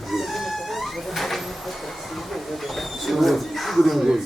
дві. Сюди дві.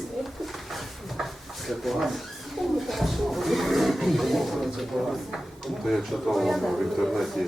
То я читав в інтернеті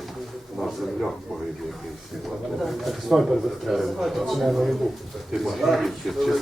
наш земляк погиб якийсь. Снайпер застрелив. Це не був. Тимофіїв чи чи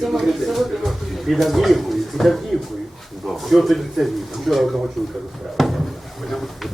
Тимофіїв. Під Авдіївкою, під Авдіївкою. Що це він? Вчора одного чоловіка застрелив. Ти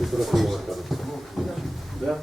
сорокого скажу. Да?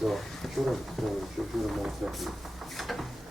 Да. Вчора застрелив, що вчора мав святий.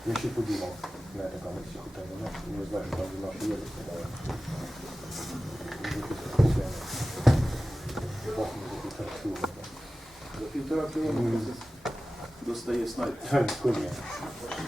Я ще подумав, не така на всіх питання, знаєш, не знаю, що там до нашої є застрелили. За півтора кілометра достає снайпер. Коні.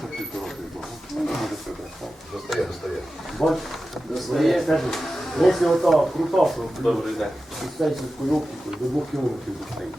Це півтора півтора. Може, все красиво. Достає, достає. Бач, Достає. скажи, якщо ота крута, то Добрий день. із Стейсівською оптикою до двох кілометрів достає.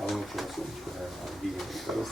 Але нічого сонечко не знаю, білі хороше.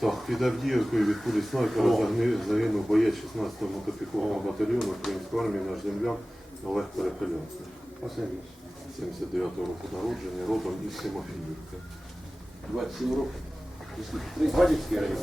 Так, під Авдіївкою від кулі снайпера загни- загинув боєць 16-го мотопікового батальйону Української армії наш земляк Олег Перепелянський. Оце 79-го року народження, родом із Тимофіївки. 27 років. Гадівський район.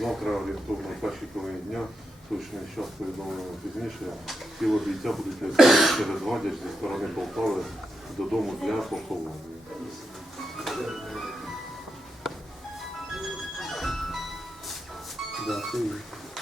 Завтра орієнтовно в першій половині дня, точний час повідомлено пізніше, тіло бійця будуть везти через Гадяч зі сторони Полтави додому для поховання. Да.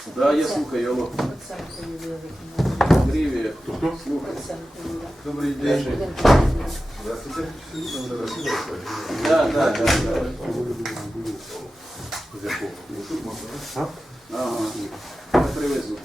Да, я слухаю, алло. Хто? слухай. Добрий день. Здравствуйте. Да, да, да, да. Ага. Я привезу.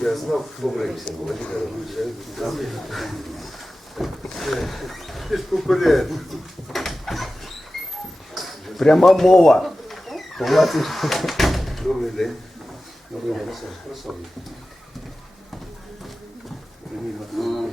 Я знав, помився. Ти ж поперед. Пряма мова. Добрий день. Примірно М.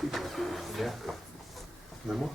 фізична. Нема?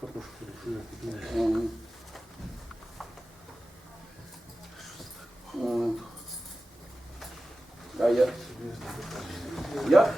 Також що я подумав. Ага. Ага. А я. Я?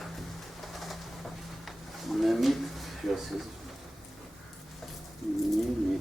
Не мід. Сейчас я. Не мід.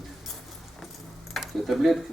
Це таблетки?